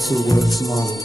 to work tomorrow,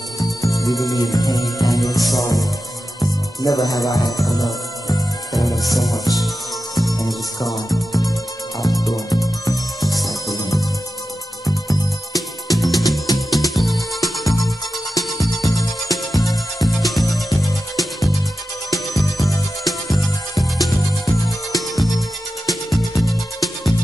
leaving me in pain and in sorrow. Never have I had enough, but I know so much.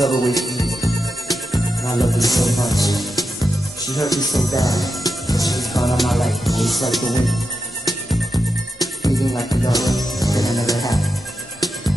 love her with me. And I love her so much. She hurt me so bad but she was gone out my life and the wind, Feeling like a lover that I never had.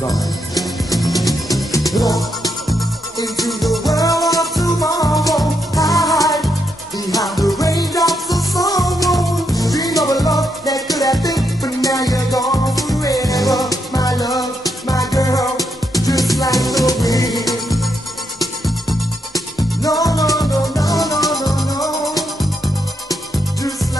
Gone. Walk into